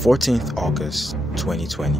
14th August 2020.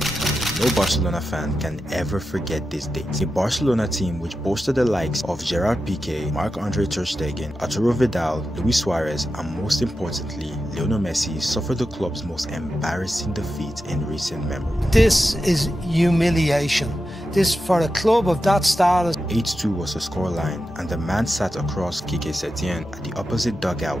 No Barcelona fan can ever forget this date. The Barcelona team which boasted the likes of Gerard Piqué, Marc-Andre Ter Stegen, Arturo Vidal, Luis Suarez and most importantly Lionel Messi suffered the club's most embarrassing defeat in recent memory. This is humiliation. This for a club of that status. 8-2 was the scoreline and the man sat across Quique Setien at the opposite dugout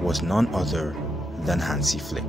was none other than Hansi Flick.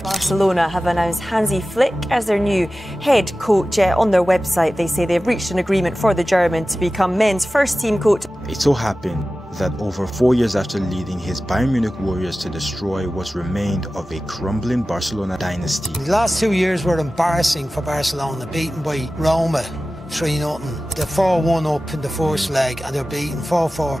Barcelona have announced Hansi Flick as their new head coach. Uh, on their website, they say they've reached an agreement for the German to become men's first team coach. It so happened that over four years after leading his Bayern Munich Warriors to destroy what remained of a crumbling Barcelona dynasty. The last two years were embarrassing for Barcelona, beaten by Roma 3 nothing. They're 4 1 up in the first leg and they're beaten 4 4.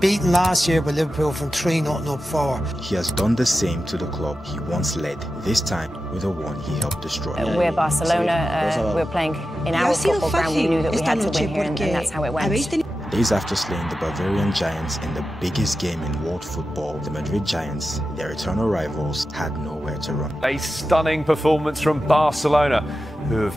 Beaten last year by Liverpool from 3 nothing up 4. He has done the same to the club he once led, this time with a one he helped destroy. Uh, we're Barcelona, uh, we're playing in our football ground. We knew that we had to win here and, and that's how it went. Days after slaying the Bavarian Giants in the biggest game in world football, the Madrid Giants, their eternal rivals, had nowhere to run. A stunning performance from Barcelona, who have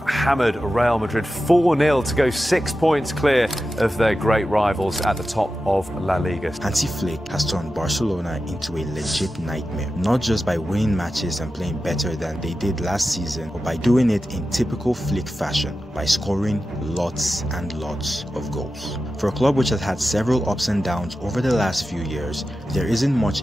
hammered Real Madrid 4 0 to go six points clear of their great rivals at the top of La Liga. Hansi Flick has turned Barcelona into a legit nightmare, not just by winning matches and playing better than they did last season, but by doing it in typical Flick fashion, by scoring lots and lots of goals. For a club which has had several ups and downs over the last few years, there isn't much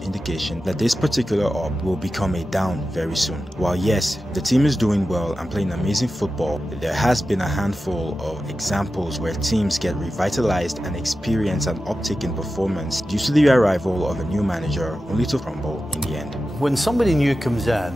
indication that this particular up will become a down very soon. While yes, the team is doing well and playing amazing football, there has been a handful of examples where teams get revitalized and experience an uptick in performance due to the arrival of a new manager only to crumble in the end. When somebody new comes in,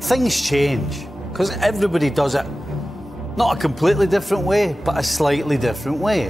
things change because everybody does it not a completely different way, but a slightly different way.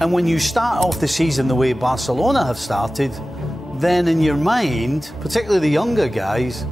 And when you start off the season the way Barcelona have started, then in your mind, particularly the younger guys,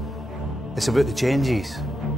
it's about the changes.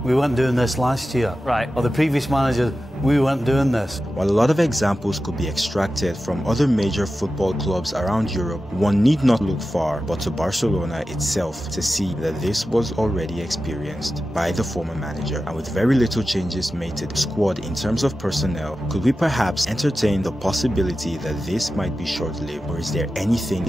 We weren't doing this last year. Right. Or the previous manager we weren't doing this. While a lot of examples could be extracted from other major football clubs around Europe, one need not look far but to Barcelona itself to see that this was already experienced by the former manager. And with very little changes made to the squad in terms of personnel, could we perhaps entertain the possibility that this might be short-lived or is there anything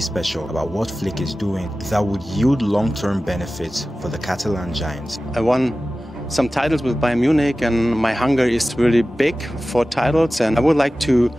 special about what Flick is doing that would yield long-term benefits for the Catalan Giants? I won some titles with Bayern Munich, and my hunger is really big for titles. And I would like to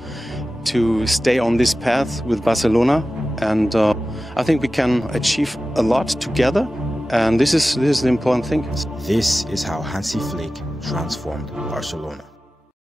to stay on this path with Barcelona, and uh, I think we can achieve a lot together. And this is this is the important thing. This is how Hansi Flick transformed Barcelona.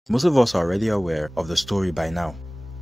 Most of us are already aware of the story by now.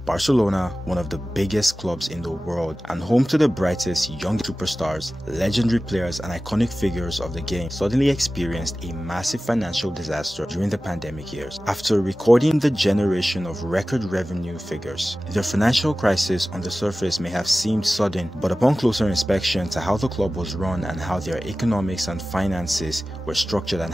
Barcelona, one of the biggest clubs in the world and home to the brightest young superstars, legendary players and iconic figures of the game, suddenly experienced a massive financial disaster during the pandemic years. After recording the generation of record revenue figures, their financial crisis on the surface may have seemed sudden, but upon closer inspection to how the club was run and how their economics and finances were structured and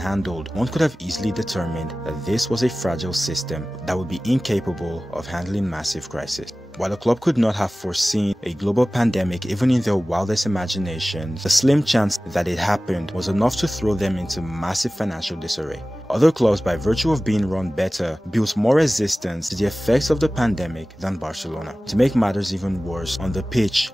handled, one could have easily determined that this was a fragile system that would be incapable of handling massive crisis. While the club could not have foreseen a global pandemic even in their wildest imaginations, the slim chance that it happened was enough to throw them into massive financial disarray. Other clubs, by virtue of being run better, built more resistance to the effects of the pandemic than Barcelona. To make matters even worse, on the pitch,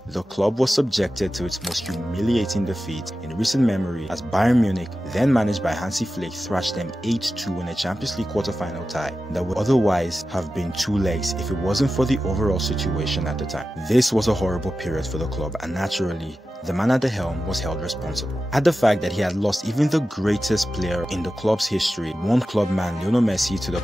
the club was subjected to its most humiliating defeat in recent memory as Bayern Munich, then managed by Hansi Flick, thrashed them 8-2 in a Champions League quarter-final tie that would otherwise have been two legs if it wasn't for the overall situation at the time. This was a horrible period for the club and naturally, the man at the helm was held responsible. Add the fact that he had lost even the greatest player in the club's history, one club man Lionel Messi to the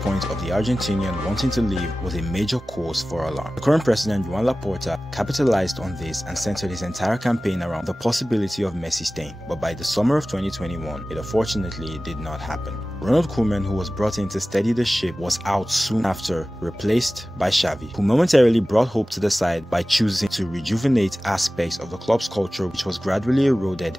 point of the Argentinian wanting to leave was a major cause for alarm. The current president Juan Laporta capitalized on this and centered his entire campaign around the possibility of Messi staying, but by the summer of 2021, it unfortunately did not happen. Ronald Koeman, who was brought in to steady the ship, was out soon after, replaced by Xavi, who momentarily brought hope to the side by choosing to rejuvenate aspects of the club's culture which was gradually eroded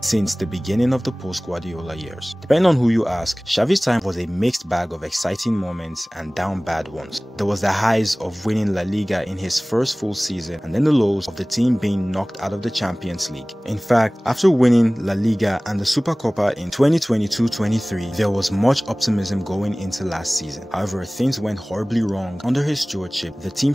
since the beginning of the post-Guardiola years. Depending on who you ask, Xavi's time was a mixed bag of exciting moments and down bad ones. There was the highs of winning La Liga in his first full season and then the lows of the team being knocked out of the Champions League. In fact, after winning La Liga and the Supercopa in 2022-23, there was much optimism going into last season. However, things went horribly wrong under his stewardship. The team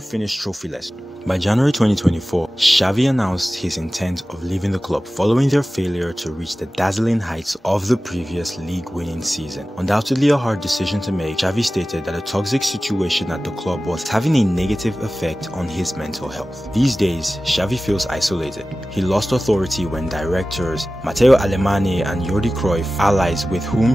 finished trophyless. By January 2024, Xavi announced his intent of leaving the club following their failure to reach the dazzling heights of the previous league-winning season. Undoubtedly a hard decision to make, Xavi stated that a toxic situation at the club was having a negative effect on his mental health. These days, Xavi feels isolated. He lost authority when directors Matteo Alemany and Jordi Cruyff, allies with whom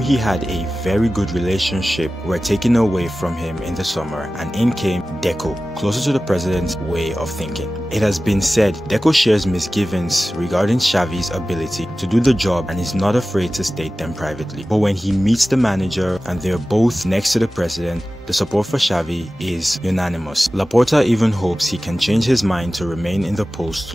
he had a very good relationship, were taken away from him in the summer and in came Deco, closer to the president's way of thinking. It has been said Deco shares misgivings regarding Xavi's ability to do the job and is not afraid to state them privately. But when he meets the manager and they're both next to the president, the support for Xavi is unanimous. Laporta even hopes he can change his mind to remain in the post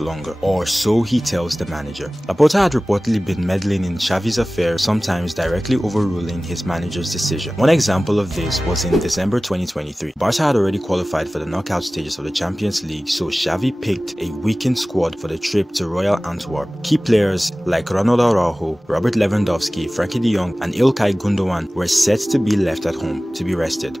longer, or so he tells the manager. Laporta had reportedly been meddling in Xavi's affair, sometimes directly overruling his manager's decision. One example of this was in December 2023. Barca had already qualified for the knockout stages of the Champions League, so Xavi picked a weakened squad for the trip to Royal Antwerp. Key players like Ronald Araujo, Robert Lewandowski, Frenkie de Jong, and Ilkay Gundogan were set to be left at home to be rested,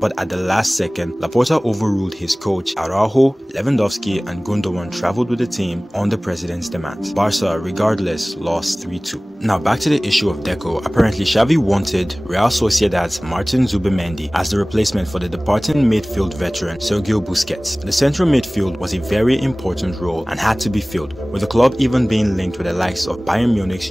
but at the last second, Laporta overruled his coach Araujo, Lewandowski and Gundogan traveled with the team on the president's demands. Barca, regardless, lost 3-2. Now back to the issue of Deco. Apparently Xavi wanted Real Sociedad's Martin Zubimendi as the replacement for the departing midfield veteran Sergio Busquets. The central midfield was a very important role and had to be filled, with the club even being linked with the likes of Bayern Munich's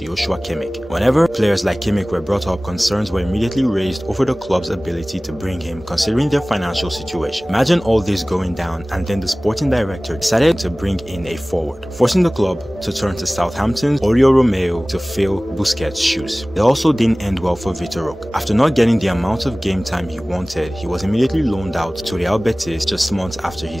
Joshua Kimmich. Whenever players like Kimmich were brought up, concerns were immediately raised over the club's ability to bring him considering their financial situation. Imagine all this going down and then the sporting director decided to bring in a forward, forcing the club to turn to Southampton's Oriol Romeu to fill Busquets' shoes. It also didn't end well for Vitor Roque. After not getting the amount of game time he wanted, he was immediately loaned out to Real Betis just months after he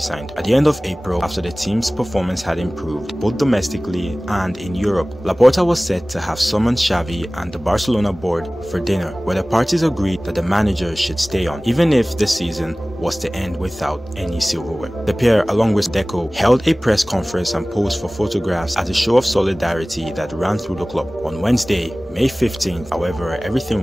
signed. At the end of April, after the team's performance had improved, both domestically and in Europe, Laporta was set to have summoned Xavi and the Barcelona board for dinner, where the parties agreed that the manager should stay on, even if this season was to end without any silverware. The pair, along with Deco, held a press conference and posed for photographs as a show of solidarity that ran through the club. On Wednesday, May 15th, however, everything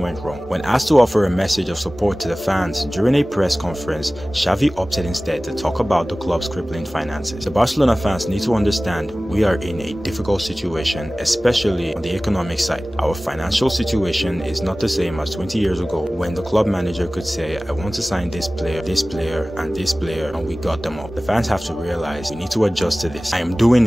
went wrong. When asked to offer a message of support to the fans during a press conference, Xavi opted instead to talk about the club's crippling finances. The Barcelona fans need to understand we are in a difficult situation, especially on the economic side. Our financial situation is not the same as 20 years ago when the club manager could say, I want to sign this player, this player, and this player, and we got them all. The fans have to realize we need to adjust to this. I am doing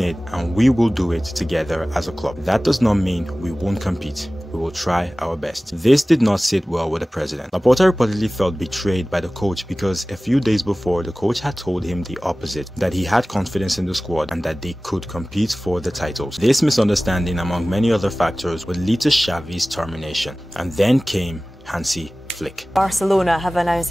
it, and we will do it together as a club. That does not mean we won't compete we will try our best. This did not sit well with the president. Laporta reportedly felt betrayed by the coach because a few days before the coach had told him the opposite, that he had confidence in the squad and that they could compete for the titles. This misunderstanding among many other factors would lead to Xavi's termination. And then came Hansi Flick. Barcelona have announced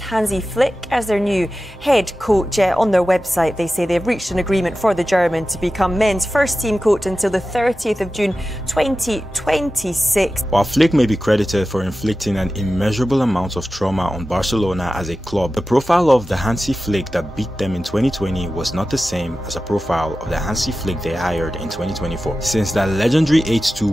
Hansi Flick as their new head coach. Uh, on their website, they say they've reached an agreement for the German to become men's first team coach until the 30th of June 2026. While Flick may be credited for inflicting an immeasurable amount of trauma on Barcelona as a club, the profile of the Hansi Flick that beat them in 2020 was not the same as a profile of the Hansi Flick they hired in 2024. Since that legendary 8-2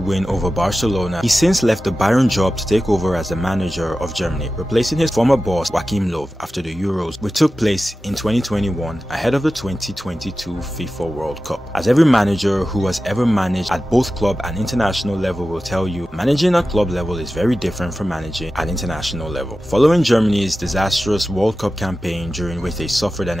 win over Barcelona, he since left the Bayern job to take over as the manager of Germany replacing his former boss Joachim Löw after the Euros, which took place in 2021 ahead of the 2022 FIFA World Cup. As every manager who has ever managed at both club and international level will tell you, managing at club level is very different from managing at international level. Following Germany's disastrous World Cup campaign during which they suffered an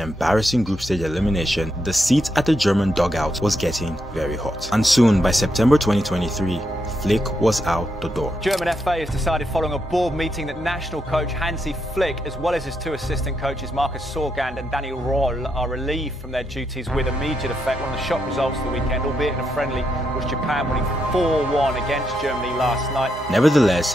embarrassing group stage elimination, the seat at the German dugout was getting very hot. And soon, by September 2023, Flick was out the door. German FA has decided following a board meeting that national coach Hansi Flick, as well as his two assistant coaches Marcus Sorgand and Danny Röhl, are relieved from their duties with immediate effect. One of the shock results of the weekend, albeit in a friendly, was Japan winning 4-1 against Germany last night. Nevertheless,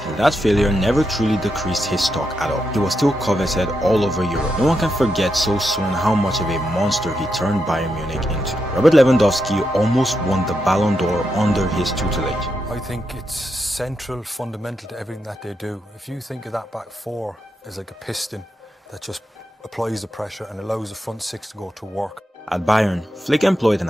that failure never truly decreased his stock at all. He was still coveted all over Europe. No one can forget so soon how much of a monster he turned Bayern Munich into. Robert Lewandowski almost won the Ballon d'Or under his tutelage. I think it's central, fundamental to everything that they do. If you think of that back four as like a piston that just applies the pressure and allows the front six to go to work. At Bayern, Flick employed an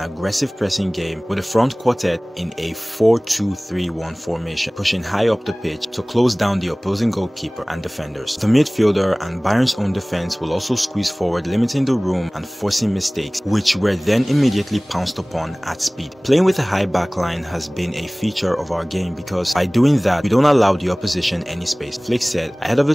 aggressive pressing game with a front quartet in a 4-2-3-1 formation, pushing high up the pitch to close down the opposing goalkeeper and defenders. The midfielder and Bayern's own defense will also squeeze forward, limiting the room and forcing mistakes, which were then immediately pounced upon at speed. Playing with a high backline has been a feature of our game because by doing that, we don't allow the opposition any space, Flick said ahead of the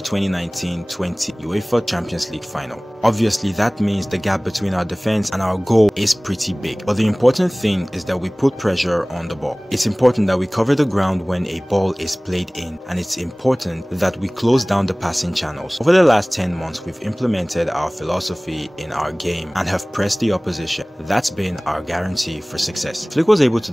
2019-20 UEFA Champions League final. Obviously, that means the gap between our defense and our goal is pretty big, but the important thing is that we put pressure on the ball. It's important that we cover the ground when a ball is played in, and it's important that we close down the passing channels. Over the last 10 months, we've implemented our philosophy in our game and have pressed the opposition. That's been our guarantee for success. Flick was able to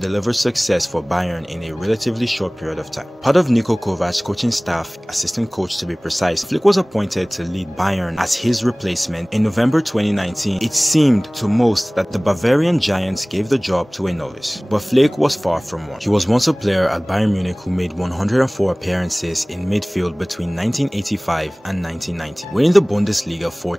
deliver success for Bayern in a relatively short period of time. Part of Niko Kovac's coaching staff, assistant coach to be precise, Flick was appointed to lead Bayern as his replacement in November 2019, it seemed to most that the Bavarian Giants gave the job to a novice. But Flick was far from one. He was once a player at Bayern Munich who made 104 appearances in midfield between 1985 and 1990, winning the Bundesliga four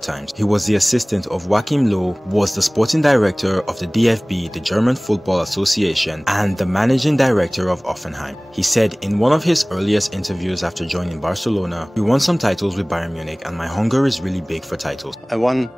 times. He was the assistant of Joachim Low, was the sporting director of the DFB, the German Football Association, and the managing director of Hoffenheim. He said in one of his earliest interviews after joining Barcelona, we won some titles with Bayern Munich and my hunger is really big for titles. I won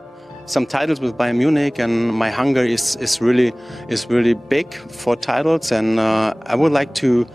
some titles with Bayern Munich, and my hunger is, is really is really big for titles. And uh, I would like to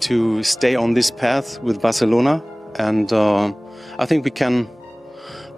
to stay on this path with Barcelona, and uh, I think we can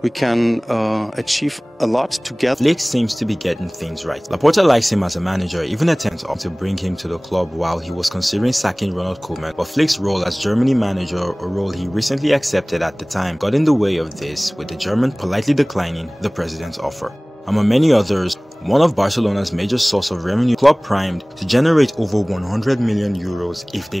we can uh, achieve a lot together. Flick seems to be getting things right. Laporta likes him as a manager, even attempts to bring him to the club while he was considering sacking Ronald Koeman, but Flick's role as Germany manager, a role he recently accepted at the time, got in the way of this, with the German politely declining the president's offer. Among many others, one of Barcelona's major source of revenue, club primed to generate over 100 million euros if they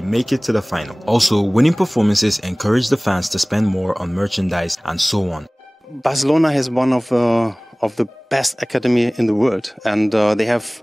make it to the final. Also, winning performances encourage the fans to spend more on merchandise and so on. Barcelona has one of uh, of the best academy in the world, and uh, they have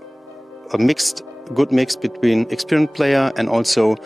a mixed, good mix between experienced player and also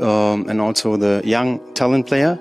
um, and also the young talent player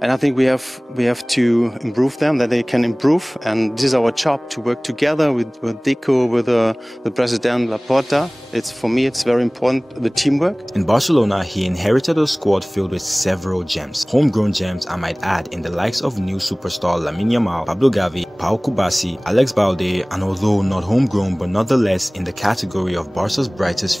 and I think we have we have to improve them that they can improve. And this is our job to work together with, with Deco with uh, the president Laporta it's for me it's very important the teamwork. In Barcelona he inherited a squad filled with several gems homegrown gems I might add in the likes of new superstar Lamine Yamal Pablo Gavi Pau Cubarsí Alex Balde and although not homegrown but nonetheless in the category of Barca's brightest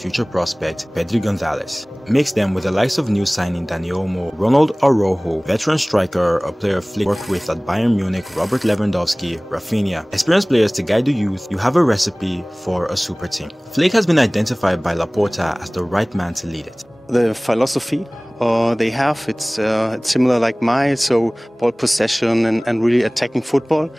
future prospect Pedri Gonzalez. Mix them with the likes of new signing Dani Olmo Ronald Araujo veteran striker, a player Flick worked with at Bayern Munich, Robert Lewandowski, Rafinha. Experienced players to guide the youth, you have a recipe for a super team. Flick has been identified by Laporta as the right man to lead it. The philosophy uh, they have. It's, uh, it's similar like mine, so ball possession and, and really attacking football.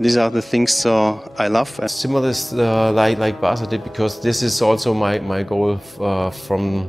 These are the things uh, I love. Similar uh, like, like Barca did because this is also my, my goal uh, from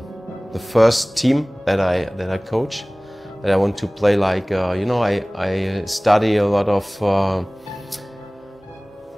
the first team that I, that I coach that I want to play like uh, you know I, I study a lot of uh,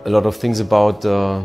a lot of things about uh,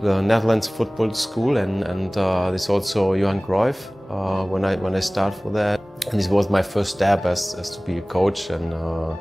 the Netherlands football school and and uh, there's also Johan Cruyff uh, when I when I start for that. And this was my first step as, as to be a coach and uh,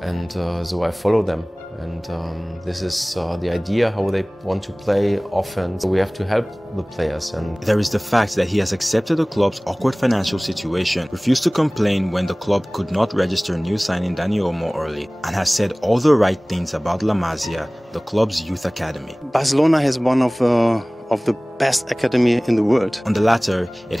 and so I follow them and um, this is uh, the idea how they want to play offense. We have to help the players. And there is the fact that he has accepted the club's awkward financial situation, refused to complain when the club could not register new signing Dani Olmo early, and has said all the right things about La Masia, the club's youth academy. Barcelona has one of uh, of the best academy in the world. On the latter, it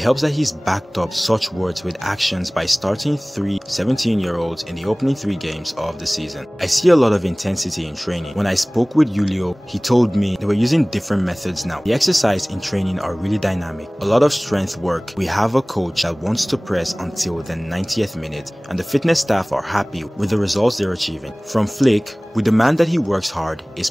helps that he's backed up such words with actions by starting three 17-year-olds in the opening three games of the season. I see a lot of intensity in training. When I spoke with Julio, he told me they were using different methods now. The exercise in training are really dynamic. A lot of strength work. We have a coach that wants to press until the 90th minute and the fitness staff are happy with the results they're achieving. From Flick, we demand that he works hard, is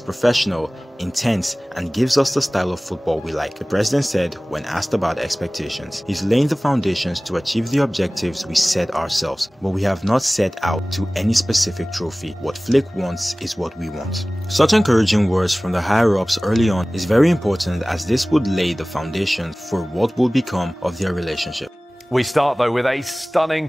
professional, intense, and gives us the style of football we like. The president said when asked about expectations, he's laying the foundations to achieve the objectives we set ourselves, but we have not set out to any specific trophy. What Flick wants is what we want. Such encouraging words from the higher ups early on is very important as this would lay the foundation for what will become of their relationship. We start though with a stunning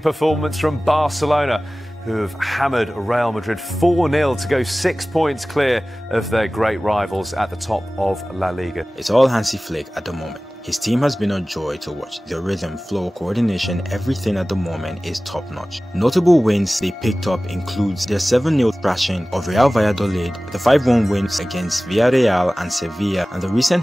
performance from Barcelona who have hammered Real Madrid 4 0 to go six points clear of their great rivals at the top of La Liga. It's all Hansi Flick at the moment. His team has been a joy to watch. Their rhythm, flow, coordination, everything at the moment is top notch. Notable wins they picked up includes their 7-0 thrashing of Real Valladolid, the 5-1 wins against Villarreal and Sevilla, and the recent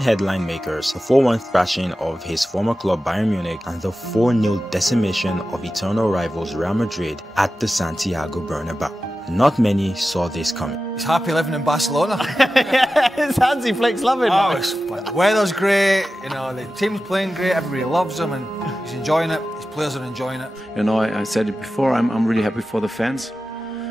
headline makers, the 4-1 thrashing of his former club Bayern Munich, and the 4-0 decimation of eternal rivals Real Madrid at the Santiago Bernabeu. Not many saw this coming. He's happy living in Barcelona. yeah, it's Hansi Flick's loving oh, it's, the weather's great, you know, the team's playing great, everybody loves him and he's enjoying it, his players are enjoying it. You know, I, I said it before, I'm, I'm really happy for the fans,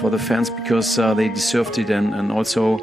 for the fans because uh, they deserved it and, and also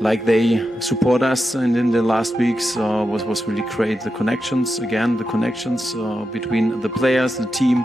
like they support us and in the last weeks uh, was, was really great. The connections, again, the connections uh, between the players, the team,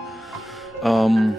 um,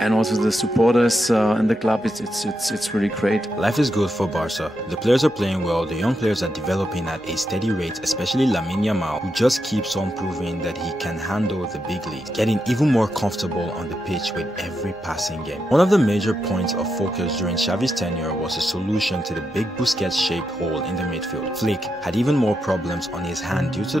and also the supporters uh, in the club. It's, it's, it's, it's really great. Life is good for Barca. The players are playing well, the young players are developing at a steady rate, especially Lamine Yamal, who just keeps on proving that he can handle the big leagues, getting even more comfortable on the pitch with every passing game. One of the major points of focus during Xavi's tenure was a solution to the big Busquets-shaped hole in the midfield. Flick had even more problems on his hand due to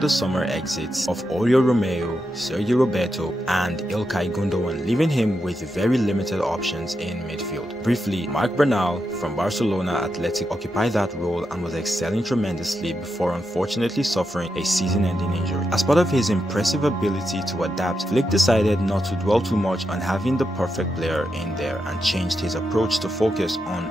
the summer exits of Oriol Romeu, Sergio Roberto, and Ilkay Gundogan, leaving him with very very limited options in midfield. Briefly, Marc Bernal from Barcelona Athletic occupied that role and was excelling tremendously before unfortunately suffering a season-ending injury. As part of his impressive ability to adapt, Flick decided not to dwell too much on having the perfect player in there and changed his approach to focus on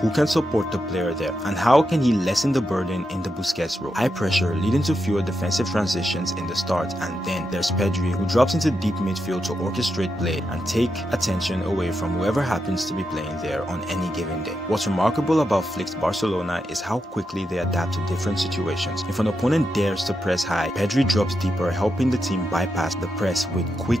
who can support the player there and how can he lessen the burden in the Busquets role. High pressure leading to fewer defensive transitions in the start and then there's Pedri who drops into deep midfield to orchestrate play and take attention away away from whoever happens to be playing there on any given day. What's remarkable about Flick's Barcelona is how quickly they adapt to different situations. If an opponent dares to press high, Pedri drops deeper, helping the team bypass the press with quick,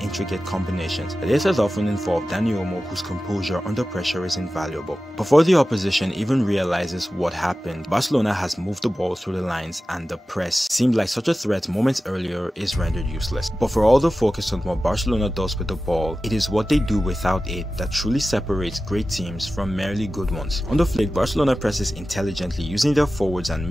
intricate combinations. This has often involved Dani Olmo, whose composure under pressure is invaluable. Before the opposition even realizes what happened, Barcelona has moved the ball through the lines and the press seemed like such a threat moments earlier is rendered useless. But for all the focus on what Barcelona does with the ball, it is what they do without it that truly separates great teams from merely good ones. On the flick, Barcelona presses intelligently, using their forwards and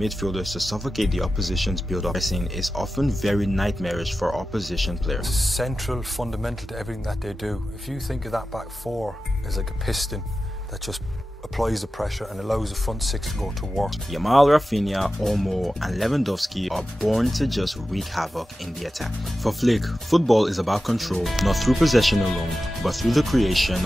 midfielders to suffocate the opposition's build-up. Pressing is often very nightmarish for opposition players. It's central, fundamental to everything that they do. If you think of that back four as like a piston that just applies the pressure and allows the front six to go to work. Yamal, Rafinha, Olmo and Lewandowski are born to just wreak havoc in the attack. For Flick, football is about control, not through possession alone, but through the creation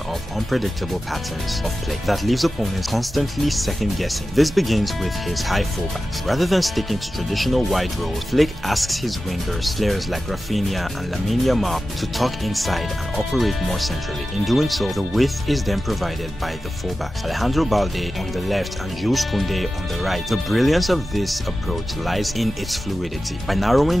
of unpredictable patterns of play that leaves opponents constantly second guessing. This begins with his high fullbacks. Rather than sticking to traditional wide roles, Flick asks his wingers, players like Rafinha and Lamine Yamal, to tuck inside and operate more centrally. In doing so, the width is then provided by the fullbacks. Alejandro Alejandro Balde on the left and Jules Koundé on the right. The brilliance of this approach lies in its fluidity. By narrowing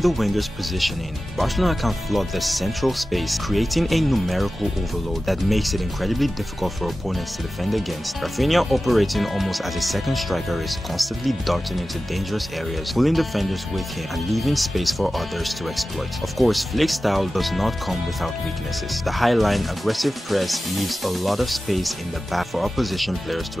the winger's positioning, Barcelona can flood the central space, creating a numerical overload that makes it incredibly difficult for opponents to defend against. Rafinha operating almost as a second striker is constantly darting into dangerous areas, pulling defenders with him and leaving space for others to exploit. Of course, Flick's style does not come without weaknesses. The high line aggressive press leaves a lot of space in the back for opposition players players to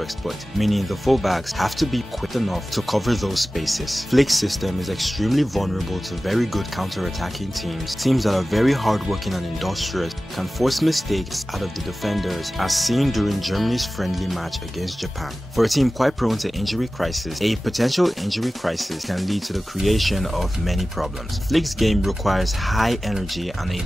exploit, meaning the fullbacks have to be quick enough to cover those spaces. Flick's system is extremely vulnerable to very good counter-attacking teams. Teams that are very hardworking and industrious can force mistakes out of the defenders as seen during Germany's friendly match against Japan. For a team quite prone to injury crisis, a potential injury crisis can lead to the creation of many problems. Flick's game requires high energy and a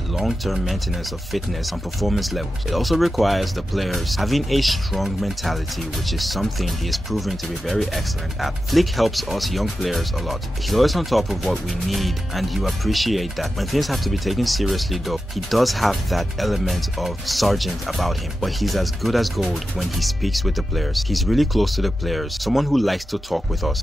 long-term maintenance of fitness and performance levels. It also requires the players having a strong mentality which is something he is proving to be very excellent at. Flick helps us young players a lot. He's always on top of what we need and you appreciate that. When things have to be taken seriously though, he does have that element of sergeant about him, but he's as good as gold when he speaks with the players. He's really close to the players, someone who likes to talk with us.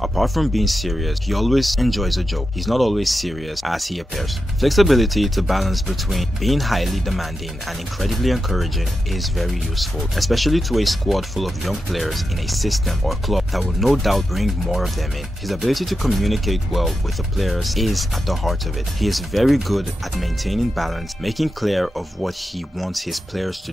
Apart from being serious, he always enjoys a joke. He's not always serious as he appears. Flexibility to balance between being highly demanding and incredibly encouraging is very useful, especially to a squad full of young players in a system or club that will no doubt bring more of them in. His ability to communicate well with the players is at the heart of it. He is very good at maintaining balance, making clear of what he wants his players to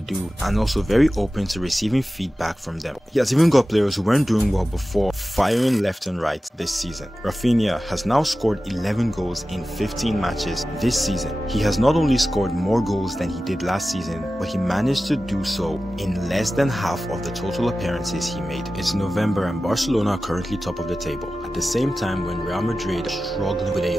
do, and also very open to receiving feedback from them. He has even got players who weren't doing well before firing left and right this season. Rafinha has now scored 11 goals in 15 matches this season. He has not only scored more goals than he did last season, but he managed to do so in less than half of the total appearances he made. It's November and Barcelona are currently top of the table. At the same time when Real Madrid are struggling with a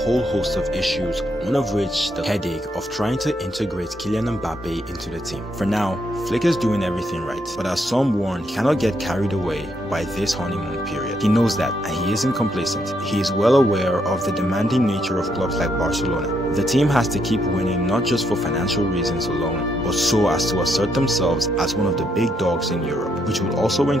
whole host of issues, one of which the headache of trying to integrate Kylian Mbappe into the team. For now, Flick is doing everything right, but as some warn, he cannot get carried away by this honeymoon period. He knows that and he isn't complacent. He is well aware of the demanding nature of clubs like Barcelona. The team has to keep winning not just for financial reasons alone, but so as to assert themselves as one of the big dogs in Europe, which would also in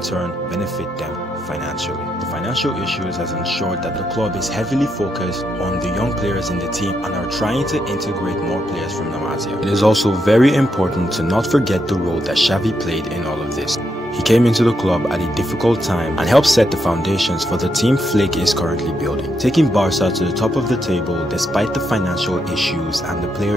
turn benefit them financially. The financial issues has ensured that the club is heavily focused on the young players in the team and are trying to integrate more players from La Masia. It is also very important to not forget the role that Xavi played in all of this. He came into the club at a difficult time and helped set the foundations for the team Flick is currently building. Taking Barca to the top of the table despite the financial issues and the player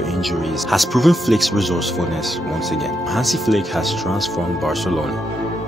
injuries has proven Flick's resourcefulness once again. Hansi Flick has transformed Barcelona.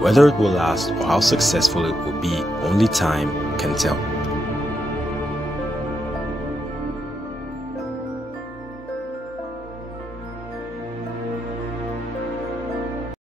Whether it will last or how successful it will be, only time can tell.